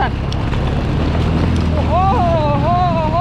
สัตว์ โอ้โหโอ้โห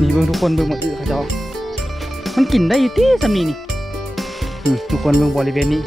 นี่เบิ่งทุกคนเบิ่งมาอือเขาเจ้า มันกินได้อยู่ที่สำนีนี่ทุกคนเบิ่งบริเวณนี้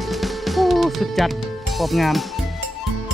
โอ้สุดจัดขอบงาม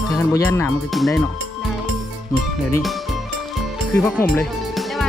ถ้าท่านบย่านหนามันก็กินได้เนาะนนี่เดี๋ยวนี้คือพักห่มเลย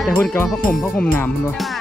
แต่คนก็ว่าพักห่มพักห่มหนามมันวะแต่ว่า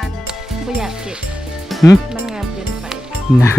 ไม่อยากเก็บมัน นไปนะ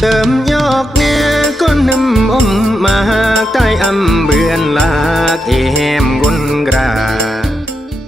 เติมยอกเนี้ยก้นน้ำอมมาหากใต้อำเบือนลากเอแหมกุนกรา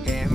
แหม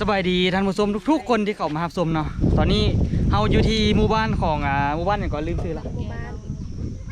สบายดีท่านผู้ชมทุกๆ คนที่เข้ามารับชมเนาะตอนนี้เฮาอยู่ที่หมู่บ้านของอ่าหมู่บ้านอย่างก่อนลืมชื่อละหมู่บ้าน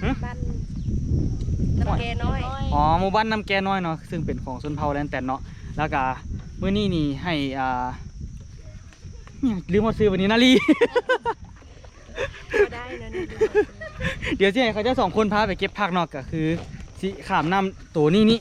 หึบ้านน้ำแกน้อยอ๋อหมู่บ้านน้ำแกน้อยเนาะซึ่งเป็นของชนเผ่าแลนแตนเนาะแล้วก็มื้อนี้นี่ให้อ่า เนี่ยลืมว่าซื้อวันนี้นาลี ก็ได้นะนี่เดี๋ยวสิให้เขาเจะสองคนพาไปเก็บผักเนาะก็คือสิขามน้ำตัวนี้นี่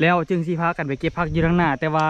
แล้วจึงสิพากันไปเก็บผักอยู่ทางหน้า แต่ว่า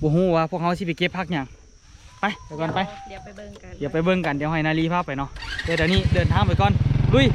บ่ฮู้ว่าพวกเขาสิไปเก็บผักหยังไปเดี๋ยวก่อนไป เดี๋ยวไปเบิ่งกันเดี๋ยวไปเบิ่งกันเดี๋ยวให้นาลีพาไปเนาะเดี๋ยวเดี๋ยวนี้เดินทางไปก่อนลุย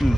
อืม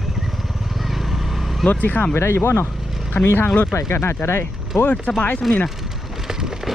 รถสิข้ามไปได้อยู่บ่เนาะคันมีทางรถไปก็น่าจะได้โอ้ยสบายสำนี่นะ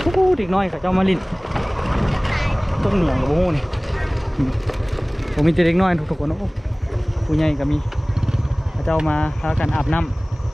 โอ้โหเด็กน้อยเขาเจ้ามาลินต้นเหนียงกับโอ้โหนี่ผมมีแต่เด็กน้อยทุกๆคนนะโอ้ผู้ใหญ่ก็มีเขาเจ้ามาพากันอาบน้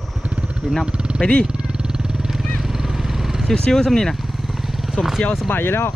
ำดินน้ำไปดิชิวๆสำนี่นะสมเชียวสบายอยู่แล้ว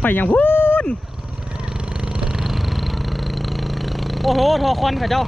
ไปอย่างพูนโอ้โหทอควันค่ะเจ้า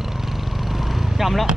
จำแล้ว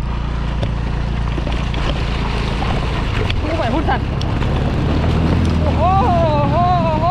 พูไปพูดสันโอ้โหโอ้โหโอ้โห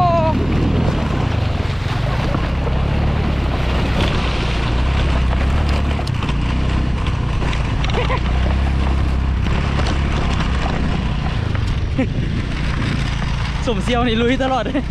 สมเชียวนี่ลุยตลอดเลย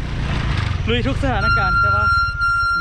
ลุยทุกสถานการณ์แต่ว่า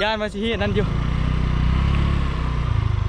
ย่านมาสิเฮ็ดนั่นอยู่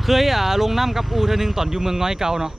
เคยอ่าลงน้ำกับอูเธอหนึ่งตอนอยู่เมืองน้อยเก่าเนาะ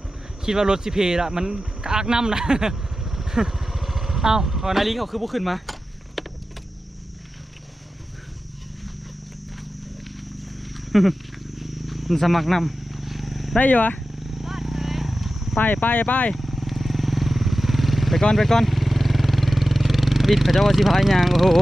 คิดว่ารถสิเพละมันกากน้ำนะเอ้าพอนาลีเขาคือพวกขึ้นมามันสมัครนำได้อยู่วะไปไปไปไปก่อนไปก่อนบิดเขาเจะว่าสิพายยาง โอ้โห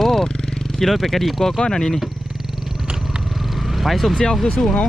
ขี่รถไปกระดีกลัวก้อนอันนี้นี่ไปสมเซียวสู้ๆเขา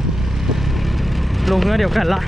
ลงเรือเดียวกันละ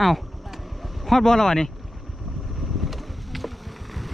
อ้าวฮอดบอลแล้ววะนี่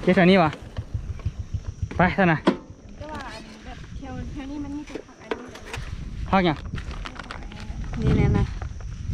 เจ๊แถวนี้วะไปท่านนะแต่ว่าอันแบบแถวแถวนี้มันมีแต่ผักอันนี้พักยังนี่แน่นะ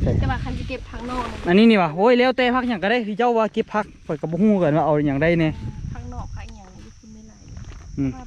ใช่แต่ว่าคันจะเก็บผักนอกนะอันนี้นี่วะโอ้ยแล้วแต่พักอย่างก็ได้พี่เจ้าว่าเก็บพักเปิดกระบุ้งกันว่าเอาอย่างได้เนี่ย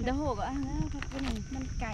เดี๋ยวโหก็อะแล้วผักตัวนี้มันไก่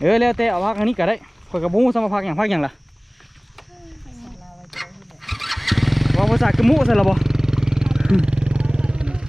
เออแล้วแต่เอาพักอันนี้ก็ได้เปิดกระบุ้งสมพักอย่างพักอย่างล่ะผักลาวไว้เจอที่ไหนว่าภาษากระมุใส่ละบ่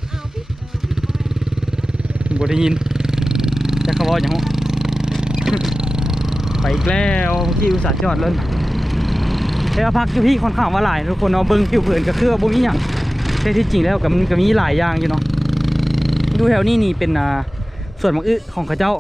เอาพี่เอาพี่บ่ได้ยินจะเขาบอกอย่างไปอีกแล้วเมื่อกี้อุตส่าห์จอดเลยแต่ว่าพักอยู่พี่ค่อนข้างว่าหลายทุกคนเนาะเบิ่งผิวเผินก็คือว่าบ่มีหยังแต่ที่จริงแล้วก็มันก็มีหลายอย่างอยู่เนาะดูแถวนี้นี่เป็นอ่า ส่วนมักอึของเขาเจ้า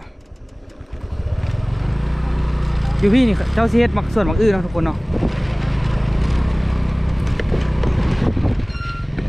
อยู่พี่นี่เจ้าเฮ็ดมักส่วนมักอึเนาะทุกคนเนาะ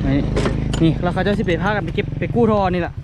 นี่นี่แล้วเขาเจ้าสิไปพากันไปเก็บไปกู้ทอนี่แหละ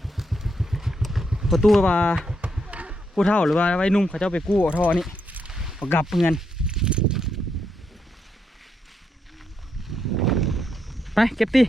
ประตูว่าผู้เฒ่าหรือว่าไว้นุ่มเขาเจ้าไปกู้ทอนี่กลับเงินไปเก็บตี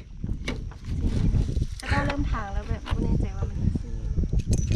แล้วก็เริ่มทางแล้วแบบไม่แน่ใจว่ามันจะซื้อ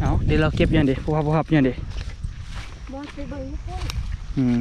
เอาเดี๋ยวเราเก็บอย่างเดียวผู้พับผู้พับอย่างเดียวบอสไปเบิ่งทุกคนอืม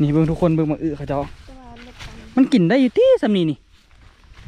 นี่เบิ่งทุกคนเบิ่งมาอึเขาเจ้าแต่ว่าเล็กกันมันกินได้อยู่ที่สำนีนี่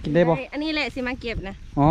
กินได้บ่อันนี้แหละสิมาเก็บนะอ๋อ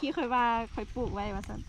ที่ค่อยว่าค่อยปลูกไว้ว่าซั่น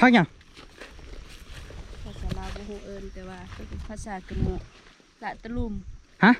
พักอย่างภาษาลาวบ่ฮู้เอิ้นแต่ว่าเป็นภาษากะโมละตะลุมฮะ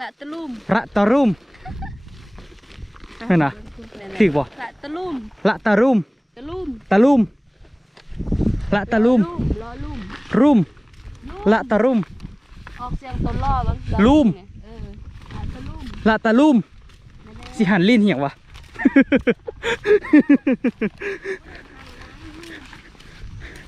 ละตะลุมพระตะรุมเห็นน่ะถูกบ่ละตะลุมละตะรุม ตะลุมตะลุมละตะลุ่มล้อลุ่มรุ่มละตะรุ่มออกเสียงต้นล้อบ้างลุ่มเอออาจจะลุ่มละตะลุ่มนั่นแหละสิหันลิ้นเหี่ยงวะ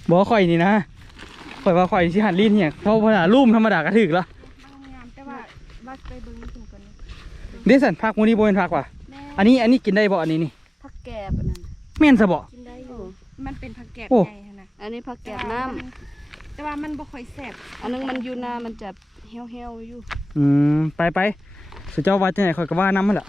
บอกข่อยนี่นะข่อยว่าข่อยสิหันลิ้นเหี่ยงเพราะภาษาลุ่มธรรมดาก็ถึกละบางงามแต่ว่าบัสไปเบิ่งถึงก่อนนะเดสันพักมูนี่โบเป็นพักว่ะแม่อันนี้อันนี้กินได้บ่อันนี้นี่ผักแกบอันนั้นแม่นซะบ่กินได้อยู่ มันเป็นผักแกบโอ้ ใหญ่หั่นนะอันนี้ผักแกบน้ำแต่ว่ามันบ่ค่อยแซ่บอันนึงมันอยู่นามันจะเหี่ยวเหี่ยวๆอยู่อืมไปไปสุเจ้าว่าจะไหนข่อยก็ว่าน้ำมันละ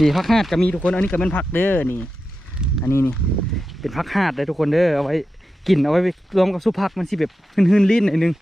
นี่พักหาดก็มีทุกคนอันนี้ก็เป็นผักเด้อนี่ อันนี้นี่ เป็นผักหาดเลยทุกคนเด้อเอาไว้กินเอาไว้รวมกับซุปผักมันสิแบบหืนๆลิ้นหน่อยนึง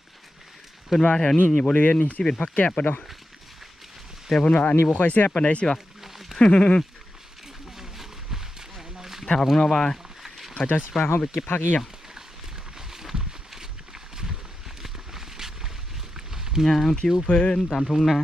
เพิ่นว่าแถวนี้นี่บริเวณนี้สิเป็นผักแกบปะเนาะแต่เพิ่นว่าอันนี้บ่ค่อยแซ่บปานใดสิวะ ถามมึงเนาะว่า เขาจ้าสิพาเฮาไปเก็บผักอีหยังยางผิวเพลินตามทงนา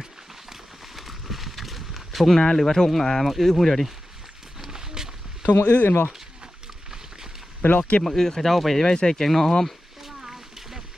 ทงนาหรือว่าทงอ่ามักอื้อพูดเดี๋ยวดิทงมักอื้อเอ็นบ่ไปเลาะเก็บมักอื้อเขาเจ้าไปไว้ใส่แกงนอหอม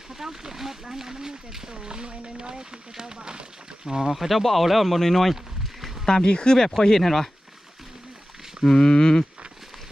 เขาเจ้าเก็บหมดแล้วนะมันมีแต่โตหน่วยน้อยที่เขาเจ้าบ่อ๋อเขาเจ้าบ่เอาแล้วมันบ่น้อยๆตามที่คือแบบคอยเห็นเห็นวะอืม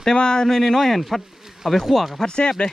แต่ว่าน่วยน้อยๆเห็นพัด เอาไปขั่วกับพัดแซบเลย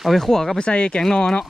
เอาไปขั่วกับไปใส่แกงนอเนาะ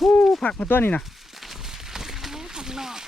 ฮู้ผักมาตัวนี้นะแม่ผักนอก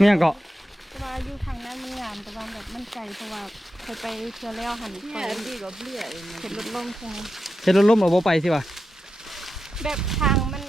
เนี่ยเกาะแต่ว่าอยู่ทางนั้นมันงามแต่ว่าแบบมันไกลเพราะว่าเคยไปเทื่อแล้วหันเนี่ไปยดีกว่าเปลี่ยเองนะเห็นรถลงใช่ไหมเช็ดรถล้มเอาบ่ไปสิวะแบบทางมัน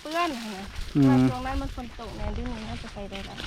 เปื้อนค่ะนะอืมว่าช่วงนั้นมันฝนตกไงดึงนี้น่าจะไปได้แล้ว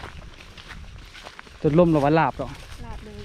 จนล้มเราว่าลาบเนาะลาดเลย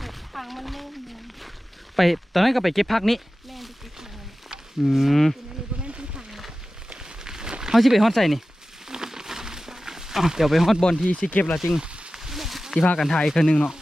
แบบทางมันไม่เหมือนไปตอนนั้นก็ไปเก็บผักนี้แม่นที่ทางอืมคือนั่นนี่บ่แม่นที่ทางเขาสิไปฮอดใส่นี่อ๋อเดี๋ยวไปฮอดบอลที่สิเก็บและจริงที่พากันถ่ายอีกเทื่อนึงเนาะ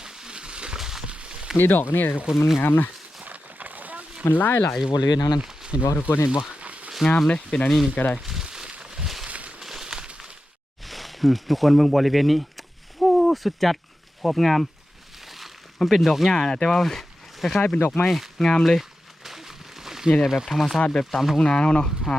นี่ดอกนี่แหละทุกคนมันงามนะมันไล่หลายอยู่บริเวณทางนั้น เห็นบ่ทุกคนเห็นบ่งามเลยเป็นอันนี้นี่ก็ได้อืมทุกคนเบิ่งบริเวณนี้โอ้ สุดจัดขอบงาม มันเป็นดอกหญ้านะแต่ว่าคล้ายๆเป็นดอกไม้งามเลยนี่แหละแบบธรรมชาติแบบตามท้องนาเขาเนาะอ่า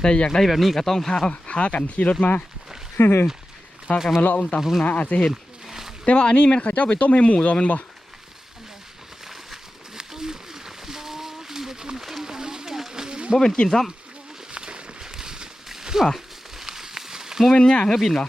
แต่อยากได้แบบนี้ก็ต้องพาพากันขี่รถมาพากันมาเลาะเบงตามท้องนาอาจจะเห็น แต่ว่าอันนี้แมันเขาเจ้าไปต้มให้หมูตัวมันบ่บ่บ่กินกินกันนะเป็นบ่เป็นกลิ่นซ้ำว่าโมเมนต์ย่างเฮือบินวะ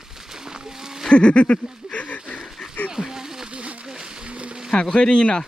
หาก็เคยได้ยินอะ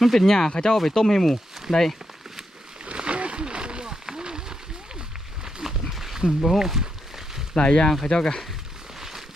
มันเป็นหญ้าเขาเจ้าเอาไปต้มให้หมูได้อืมบ่ฮู้หลายอย่างเขาเจ้าก็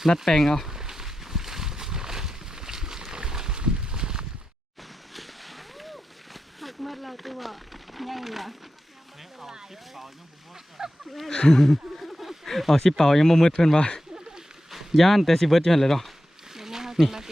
นัดแปลงเอาผักเมื่อเราตัวยังเหลือเอาสิเป่ายังบ่มืดเพิ่นว่าย่านแต่สิเบิดอยู่หั่นแหละเนาะเดี๋ยวนี้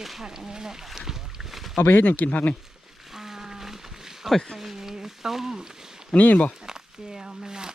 เอาไปเฮ็ดหยังกินพักนี่ อ่าค่เอาอยไปต้มอันนี้เห็นบ่กับเจียวมันละ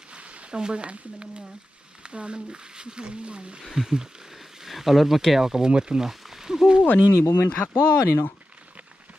ตรงเบิ่งอันที่มันงามๆแต่ว่ามันที่ทำไม่ไหวเอารถมาแกะเอากับบ่มืดเพิ่นว่าโอ้โหอันนี้นี่บ่แม่นผักบ่นี่เนาะ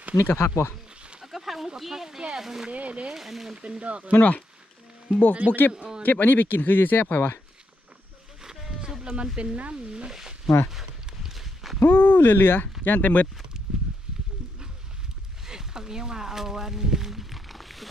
อันนี่ก็ผักบ่เอาก็พักมันก็กี้ผักแกบมันเด้เด้อันนี้มันเป็นดอกเลยมันว่าบ่บ่เก็บอันนี้มันอ่อนเก็บอันนี้ไปกินคือสิแซ่บข่อยว่าซุปแล้วมันเป็นน้ำนะมาโอ้เหลือๆย่านแต่มืด เขาเรียกว่าเอาวัน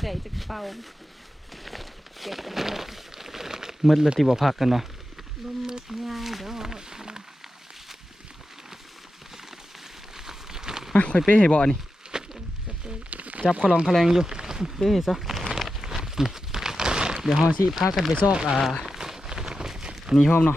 ใส่จากเป่าเก็บกันหมดมืดแล้วติบ่พักกันเนาะบ่มืดง่ายดอกมาข่อยเป้ให้บ่อันนี้สเต็กจับขอลองขะแลงอยู่เป้ให้ซะนี่เดี๋ยวเฮาสิพากันไปซอกอ่าอันนี้พร้อมเนาะ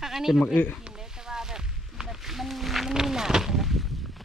ผักอันนี้เป็นหมักอึ กินได้แต่ว่าแบบแบบมันมันมีหนามนะ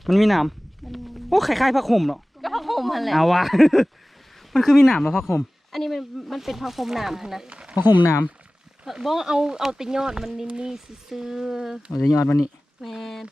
มันมีหนามมันโอ้คล้ายๆผักห่มเนาะก็ผักโขม หั่นแหละเอาว่ะมันคือมีหนามมาผักห่มอันนี้มันมันเป็นผักโขมหนามหั่นนะผักห่มหนามบ่เอาเอาแติยอดมันนี่นี่ซื่อเอาจะยอดมันนี่ๆแม่น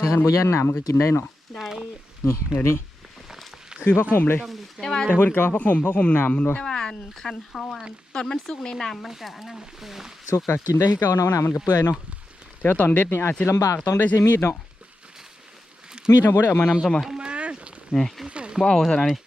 ถ้าคันบ่ย่านหนามมันก็กินได้เนาะได้นี่เดี๋ยวนี้ คือผักห่มเลย ต้องดีใจแต่เพิ่นก็ว่าผักห่มผักห่มหนามเพิ่นว่าแต่ว่าอันคันเฮาอันตอนมันสุกในน้ำมันก็อันนั้นเปื่อยสุกก็กินได้คือเก่าเนาะหนามมันก็เปื่อยเนาะเดี๋ยวตอนเด็ดนี่อาจสิลำบากต้องได้ใช้มีดเนาะมีดเราบ่ได้เอามานำซะมาเอามา นี่ที่ใส่บ่เอาซะนะนี่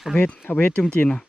เอาไปเฮ็ดเอาไปเฮ็ดจุ่มจีนเนาะ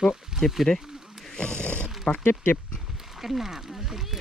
โอ้เจ็บอยู่เด้ปักเจ็บเจ็บกันหนามมันเป็นเจ็บ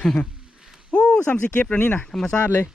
โอ้ซ้ำสิเก็บแล้วนี่นะธรรมชาติเลย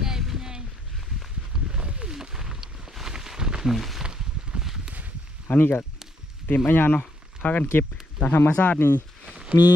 ใหญ่เป็นไงอันนี้ก็เตรียมอันยาเนาะพากันเก็บตามธรรมชาตินี่มี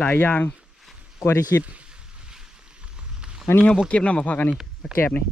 หลายอย่างกว่าที่คิด อันนี้เราบ่เก็บน้ำมาพักอันนี้ มาแกบนี่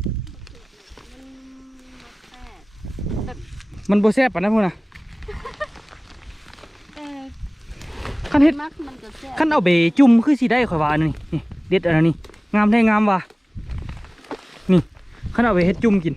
มันบ่แซ่บปานนั้นพุ่นน่ะเออคันเฮ็ดมักมันก็แซ่บคันเอาเบจุ่มคือสิได้ข่อยว่าอันนี้นี่เด็ดอันนี้งามแท้งามว่ะนี่คันเอาไปเฮ็ดจุ่มกิน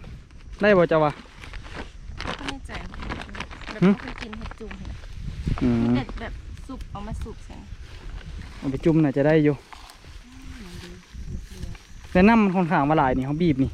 ได้บ่เจ้าว่าไม่ใจแบบหึเขาเคยกินเห็ดจุ่มเห็ดอืม เด็ดแบบสุกเอามาสุกใส่เอาไปจุ่มน่าจะได้อยู่ แต่น้ำมันค่อนข้างมาหลายนี่เขาบีบนี่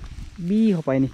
บี้เข้าไปนี่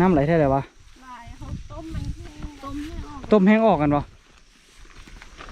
น้ำไหลแท้เลยวะลายเขาต้มมันแห้งต้มให้ออกต้มแห้งออกกันวะ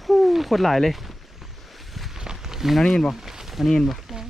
ฮู้โคตรหลายเลยนี่เนาะนี่เห็นบ่อันนี้เห็นบ่นะ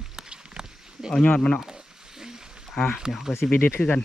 เอายอดมันเนาะอะเดี๋ยวก็สิไปเด็ดคือกัน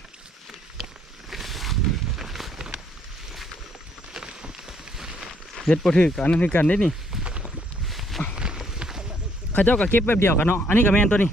เด็ดบ่ถือกันนั่นคือกันเด็ดนี่ข้าเจ้าก็เก็บแบบเดียวกันเนาะอันนี้ก็แม่นตัวนี้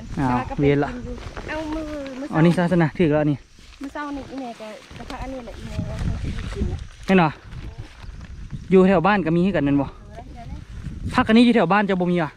นอ้าวแต่ก็เวียนละกิอยู่เอามือมืออันนี้ศาสนาถือแล้วอันนี่มือเศร้านี่อีเมลก็กระพักอันนี้แหละอีเมลว่าเขาจะกินนะเห็นเหรออยู่แถวบ้านก็มีให้กันนั่นบ่เดี๋ยวนะพักอันนี้อยู่แถวบ้านจะบ่มีอะ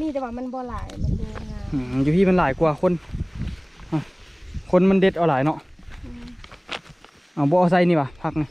นี่แต่ว่ามันบ่หลายมันดูงามอืมอยู่พี่มันหลายกว่าคนอะคนมันเด็ดเอาหลายเนาะอืมเอาบ่เอาใส่นี่ป่ะพักนี่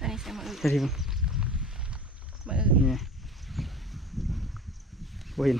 อันนี้ใส่มาอื่นใช่ที่มันมาอื่นนี่ไง บ่เห็น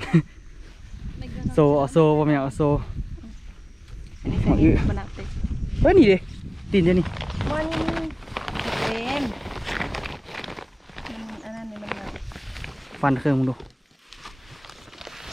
โซเอาโซบ่แม่นเอาโซอันนี้ใส่มาอื่นี่นมันหนักเต็มเฮ้ยนี่เด้ตีนเจ้านี่มันเป็นมันอันนั้นนี่มันหนักฟันเครื่องมึงดู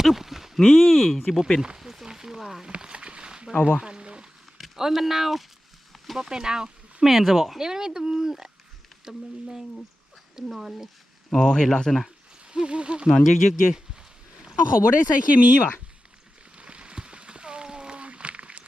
อึ๊บนี่สิบ่เป็นคือทรงสีหวานเอาบ่ฟันดูโอ้ยมันเน่าบ่เป็นเอาแม่นซะบ่นี่มันมีตุ่มตุ่มแมงตุ่มนอนนี่อ๋อเห็นแล้วซะนะนอนยึกๆเย เอาเขาบ่ได้ใส่เคมีป่ะโอ้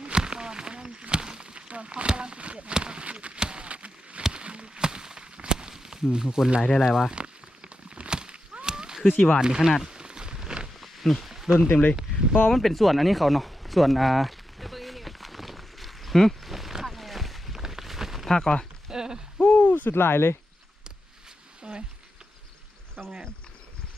นี่คือตอนอันนั้นตอนเขากำลังจะเก็บให้เขาขีดยาอืมทุกคนหลายได้หลายวะคือสีหวานนี่ขนาด นี่โดนเต็มเลยเพราะว่ามันเป็นส่วนอันนี้เขาเนาะส่วนอ่าเดี๋ยวเบิ่งนี่หึขาดเลยอะผักวะเอออู้สุดหลายเลยโอ้ยความงาม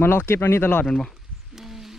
มารอเก็บอันนี้ตลอดแมันบ่อืม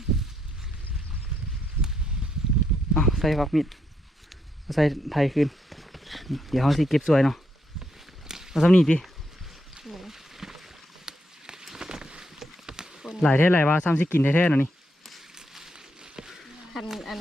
อ้าวใส่ฟักมิดเอาใส่ไทยคืน เดี๋ยวเขาสิเก็บสวยเนาะเอาสำนีดิโอ้ยคนหลายแท้หลายว่าซ้ำสิกินแท้ๆน่ะนี่คันอัน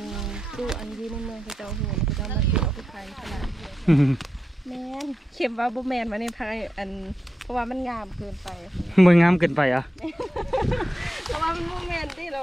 ตู้อันอยืนในเมืองเขาเจ้าหูเขาเจ้ามาเก็บเอาไปขายตลาด แมนเข็มว่าบ่แมนมาในไทยอัน เพราะว่ามันงามเกินไปมวยงามเกินไปอะเพราะว่ามันบ่แมนที่เรา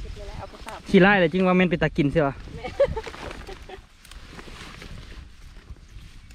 เก็บเลยแหละเอาไปฝากขี้ไล่เลยจริงว่าแมันเป็นตากินใช่ปะ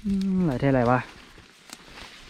อืมหลายแท้หลายว่า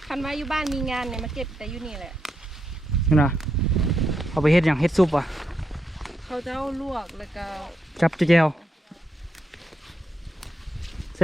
คันว่าอยู่บ้านมีงานเนี่ยมาเก็บแต่อยู่นี่แหละเห็นปะเอาไปเฮ็ดอย่างเฮ็ดซุปอะ เขาเจ้าลวกแล้วก็จับแจวใ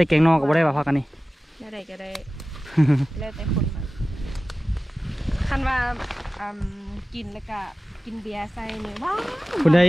ส่แกงนอกก็บ่ได้ป่ะพักกันนี่อะไรก็ได้ แล้วแต่คนมาคันว่าอืมกินแล้วก็กินเบียร์ใส่เนี่ยว้าวคุณใด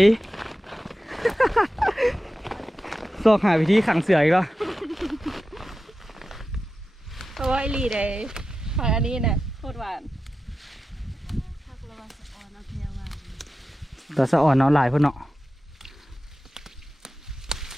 ซอกหาวิธีขังเสืออีกแล้วเพราะว่าไอรีได้ฟังอันนี้น่ะโคตรหวานแต่สะอ่อนเนาะหลายเพิ่นเนาะ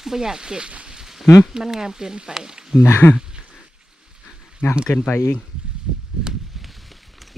ไม่อยากเก็บ หึมันงามเกินไป นะงามเกินไปเอง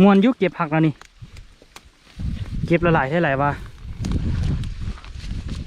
มวนอยุกเก็บผักแล้วนี่ เก็บละหลายเท่าไหร่วะ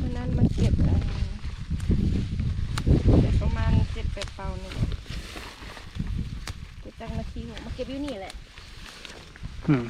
วันนั้นมันเก็บอันเก็บประมาณเจ็ดแปดเปานี่เก็บจังนาทีหัวมาเก็บอยู่นี่แหละอืม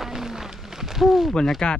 บ้านมีงาน ฮู้บรรยากาศ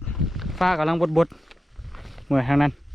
ฟ้ากำลังบดบดๆเหมือนทางนั้นเอา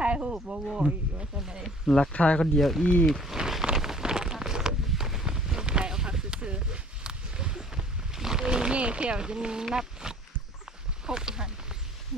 ถ่ายหูปโบโบอีกว่าจะไหนรักทายคนเดียวอีกถ่ายเอาพักซื้อๆตัวเงี้ยเขียวจะนับหกหัน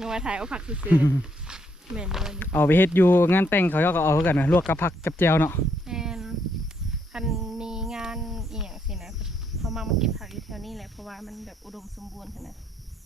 นัวถ่ายเอาพักซื้อๆแม่นเลยเอาไปเฮ็ดอยู่งานแต่งเขาก็เอาคือกันนะลวกกับผักกับแจวเนาะแม่นคันมีงานเอียงสินะเขามามาเก็บผักอยู่แถวนี้แหละเพราะว่ามันแบบอุดมสมบูรณ์ขนาด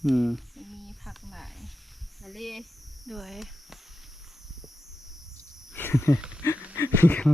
อืมมันมีผักหลายทะเลด้วย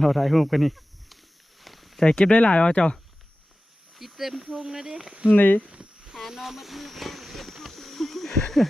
เราถ่ายรูปกันนี่ใจเก็บได้หลายเอาเจ้าจิตเต็มพุงแล้วดินี่หานอนมัดมือแม่เก็บผักเลย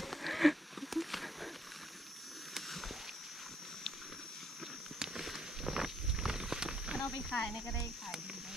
ถ้าเราไปขายเนี่ยก็ได้ขายดีนะ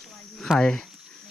เพราะว่าอยู่ขาย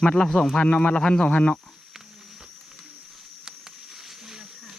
มัดละสองพันเนาะมัดละพันสองพันเนาะมีราคา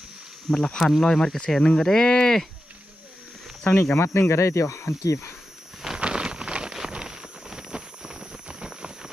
มัดละพันร้อยมัดกระแสหนึ่งก็ได้ ซ้ำนี่กับมัดหนึ่งก็ได้เดียวพันกีบ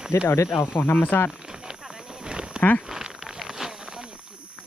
เด็ดเอาเด็ดเอาของธรรมชาติในผักอันนี้นะฮะเอาแต่นี่แล้วก็มีกินค่ะ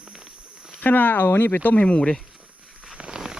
ขั้นว่าเอานี่ไปต้มให้หมูดิ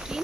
กิน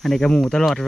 อันนี้ก็หมูตลอดเลย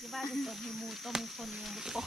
ที่บ้านจะต้มให้หมูต้มให้คนยังไม่พอ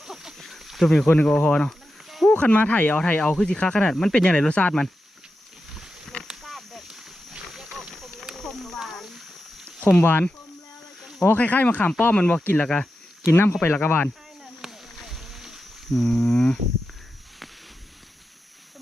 ตัวมีคนก็พอเนาะโอ้ขันมาไถเอาไถเอาคือสิค้าขนาด มันเป็นยังไงรสชาติมัน รสชาติแบบยังออกคมเลยคมหวาน ขมหวานคมแล้วเราจะอ๋อคล้ายๆมะขามป้อมมันบอกกินแล้วก็กินน้ำเข้าไปแล้วก็หวานใช่นั่นแหละอืม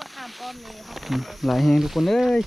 จะขามป้อมเลยค่ะอืมหลายแหงทุกคนเอ้ย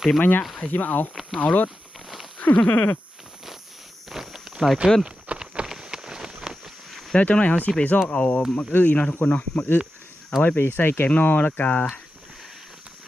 เต็มอันเนี้ยใครที่มาเอา มาเอารถ หลายเกิน แล้วจังหน่อยเขาสิไปซอกเอามักอื้ออีกเนาะทุกคนเนาะ มักอื้อเอาไว้ไปใส่แกงนอแล้วก็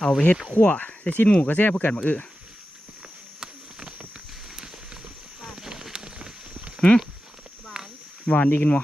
เอาไปเฮ็ดขั่ว ใส่ชิ้นหมูก็แซ่บเพื่อกันมักอื้อหึหวานหวานดีกินบ่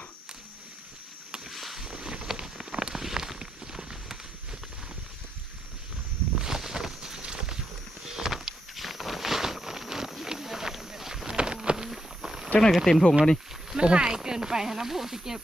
จังหน่อยก็เต็มถุงแล้วนี่ มันโอ้โหหลายเกินไปฮะนะผู้สิเก็บ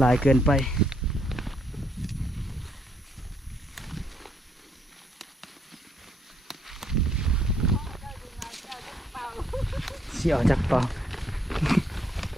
หลายเกินไป เสียวจากเปล่า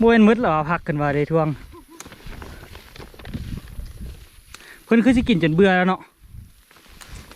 บเวนมืดเหรอพักกันว่าได้ทวง เพิ่นคือสิกินจนเบื่อแล้วเนาะ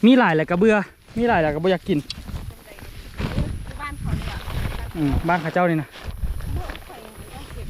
มีหลายแล้วก็เบื่อมีหลายแล้วก็บ่อยากกินที่บ้านเขาเนี่ยอืมบ้านเข้าเจ้านี่นะเมื่อใส่ต้องเก็บ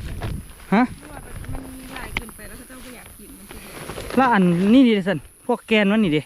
เพราะฮะว่าแบบมันหลายเกินไปแล้วเขาเจ้าไม่อยากกินมันคือแบบแล้วอันนี่ดิสันพวกแกนมันนี่ดิ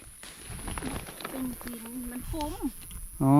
เป็นกินมันคมอ๋อ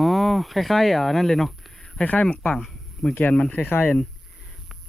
คล้ายๆอ่านั่นเลยเนาะคล้ายๆหมักปัง มือแกนมันคล้ายๆอัน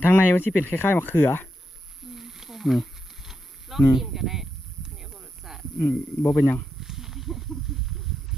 ทางในมันที่เป็นคล้ายๆมะเขืออืมคมนี่ ลองนี่กินก็ได้เนี่ยคนรสชาติอืมโบเป็นหยัง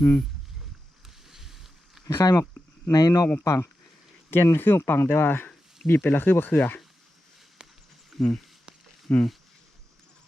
อืมคล้ายๆหมักในนอกหมักปัง แกนคือหมักปังแต่ว่า บีบไปแล้วคือมะเขือ อืมอืม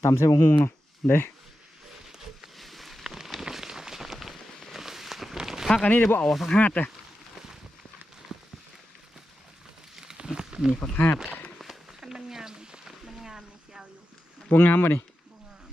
ตำใส่มะฮุงเนาะเด้พักอันนี้เดี๋ยวบเอาพักฮาดเลย นี่พักฮาดคันมันงาม มันงามในเชียวอยู่บวงงามวะนี่บ่งาม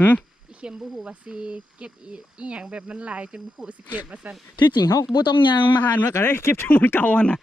หึอีเข็มบุหูว่าสิเก็บอีอีหยังแบบมันหลายจนบุหูสิเก็บมาสั่นที่จริงเขาบ่ต้องยางมาผ่านมาก็ได้เก็บทั้งหมดเก่าอันน่ะ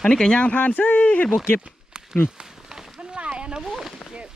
อันนี้ก็ยางผ่านใส่เฮ็ดบ่เก็บมันหลายอะนะบุเก็บ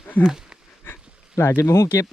หลายจนบ่ฮู้เก็บ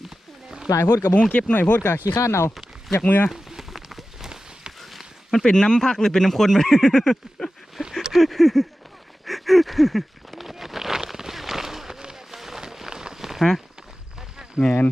หลายโพดกับบ่ฮู้เก็บหน่อยโพดกับขี้ข้านเอา อยากมือมันเป็นน้ำพักหรือเป็นน้ำคนไปฮะแมน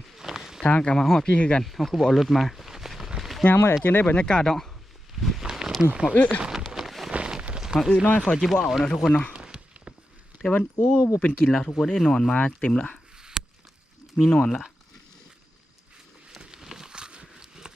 ทางกลับมาฮอดพี่คือกันเขาคือบอกเอรถมายางมาแต่จึงได้บรรยากาศเนาะนี่หอกอึหอกอึน้อยขอจิบเอาเนาะทุกคนเนาะแต่วันโอ้บ่เป็นกินแล้วทุกคนได้นอนมาเต็มละมีนอนละ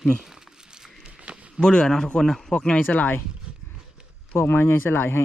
นี่บเหลือนะทุกคนนะพวกไงสลาย พวกไม้ไงสลายให้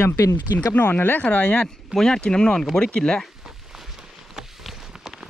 จำเป็นกินกับนอนนั่นแหละค่ะญาติบ่ญาติกินน้ำนอนก็บ่ได้กินแล้ว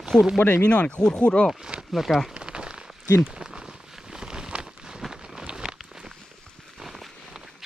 ขูดบได้มีนอนขูดขูดออกแล้วก็กิน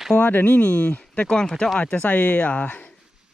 เพราะว่าเดี๋ยวนี้นี่แต่ก่อนเขาเจ้าอาจจะใส่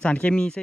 สารเคมีใส่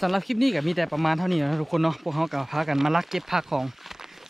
สำหรับคลิปนี้ก็มีแต่ประมาณเท่านี้นะทุกคนเนาะพวกเขาก็พากันมาลักเก็บผักของ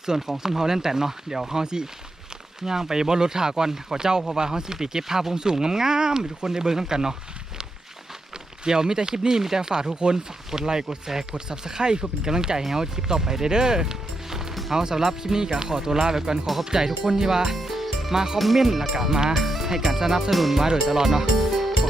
ส่วนของสมเฮาแล่นแต่นเนาะเดี๋ยวเขาสิย่างไปบนรถถาก่อนขอเจ้าเพราะว่าเขาสิไปเก็บภาพงสูงงามๆให้ทุกคนได้เบิ่งน้ำกันเนาะเดี๋ยวมีแต่คลิปนี้มีแต่ฝากทุกคนฝากกดไลค์กดแชร์กด subscribe เพื่อเป็นกำลังใจให้เราคลิปต่อไปเด้อเอาสำหรับคลิปนี้ก็ขอตัวลาไปก่อนขอขอบใจทุกคนที่ว่า มาคอมเมนต์แล้วก็มาให้การสนับสนุนมาโดยตลอดเนาะ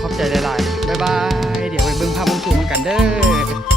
ขอบใจหลายๆ บ๊ายบาย เดี๋ยวไปเบิ่งภาพวงสูงกันเด้อ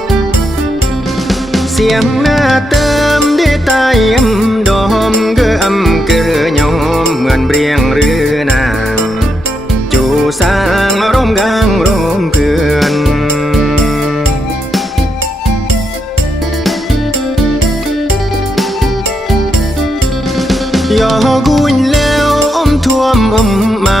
ยอกุยแล้วอมท่วมอมมา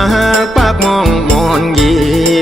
ปากมองมอนยี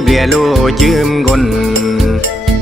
เบียโลยืมกน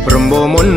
พรมโบมน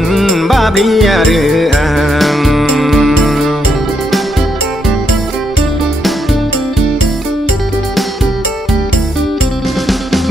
บาเบียเรืออัง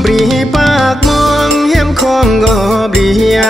บรีปากมองเยี่ยมคองก็บรี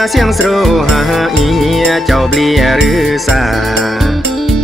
เสียงสโรหาเอียเจ้าเบียหรือสา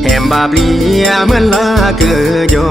แหมบาเบลียเหมือนลาเกือยอ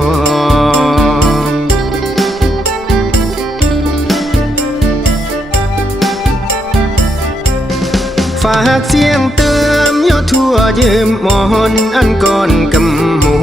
ฝากเสียงเติมยอทั่วยืมหมอนอันก่อนกำหมู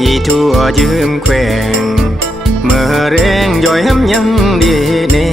อีทั่วยืมแขวงเมื่อแรงย่อยห้ำยังดีแน่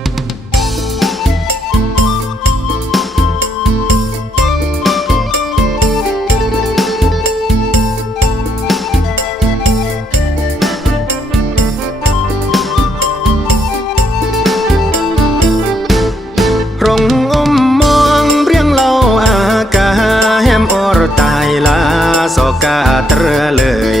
กาเตรเลย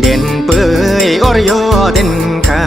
เด่นเปยอรยอเด่นขา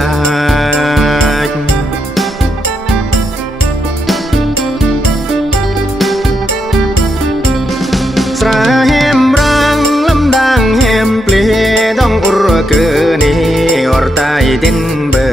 สระแหมรังลำดังแหมเปลีต้องอุรเกนีอรตายเด่นเบอ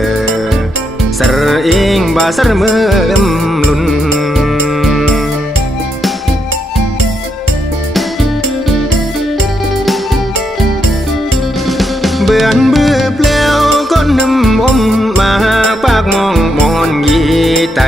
สระเองบาสระเมื่อมลุน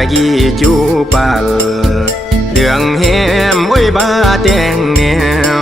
ตายีจูปัลเดืองแหมโอ้ยบ้าแตงแนว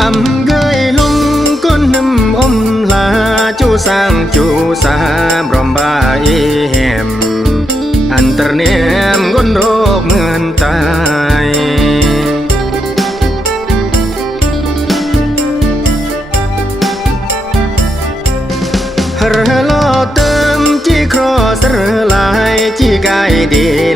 อำเ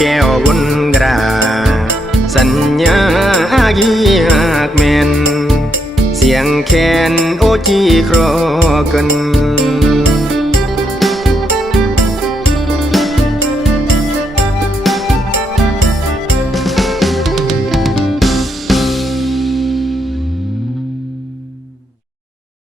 แล้วแหมแก้วบุญกราสัญญาอากีหากแมนเสียงแคนโอจีครอกัน